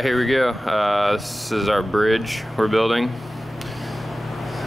right, here we go. Uh, this is our bridge we're building.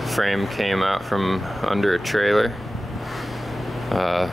Frame came out from under a trailer. Uh,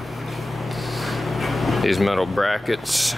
these metal brackets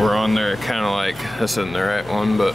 were on there kind of like, this isn't the right one, but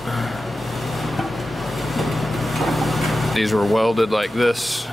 these were welded like this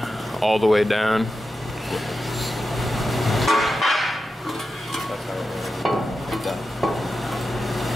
all the way down.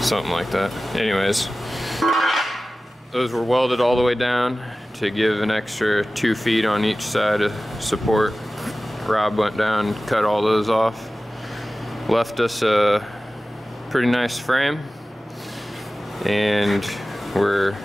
something like that. Anyways, those were welded all the way down to give an extra two feet on each side of support. Rob went down, cut all those off. Left us a pretty nice frame. And we're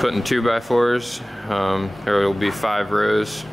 putting two by fours. Um, there will be five rows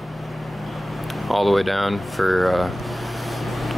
all the way down for uh,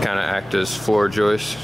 kind of act as floor joists.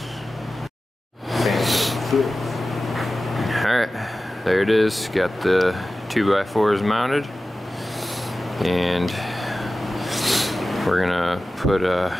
Alright, there it is. Got the 2x4s mounted. And we're gonna put a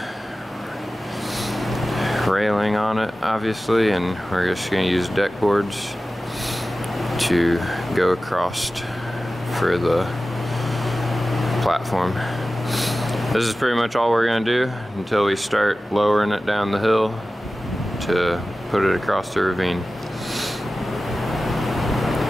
railing on it, obviously, and we're just gonna use deck boards to go across for the platform. This is pretty much all we're gonna do until we start lowering it down the hill to put it across the ravine.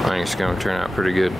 I think it's gonna turn out pretty good.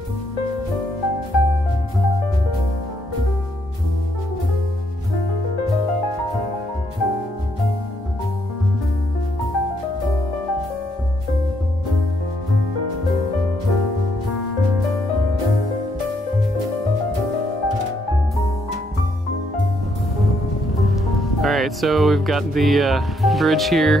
Alright, so we've got the uh, bridge here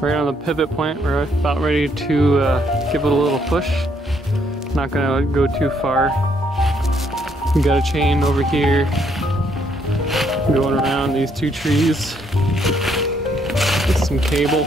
right on the pivot point. We're about ready to uh, give it a little push. Not gonna go too far. We got a chain over here going around these two trees with some cable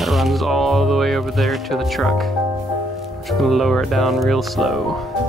that runs all the way over there to the truck. Just gonna lower it down real slow.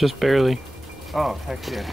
Just barely. Oh, heck yeah.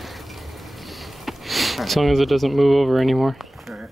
As long as it doesn't move over anymore. Alright.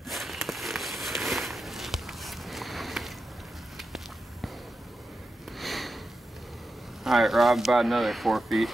Alright, Rob, about another four feet.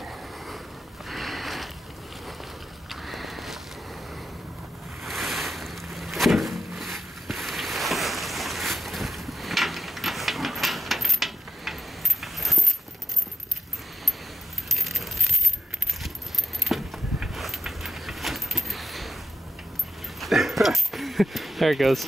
There it goes.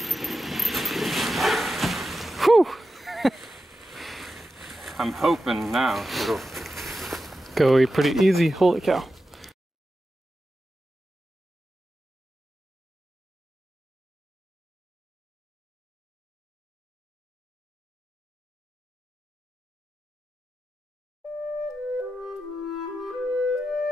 Whew! I'm hoping now it'll Go pretty easy. Holy cow.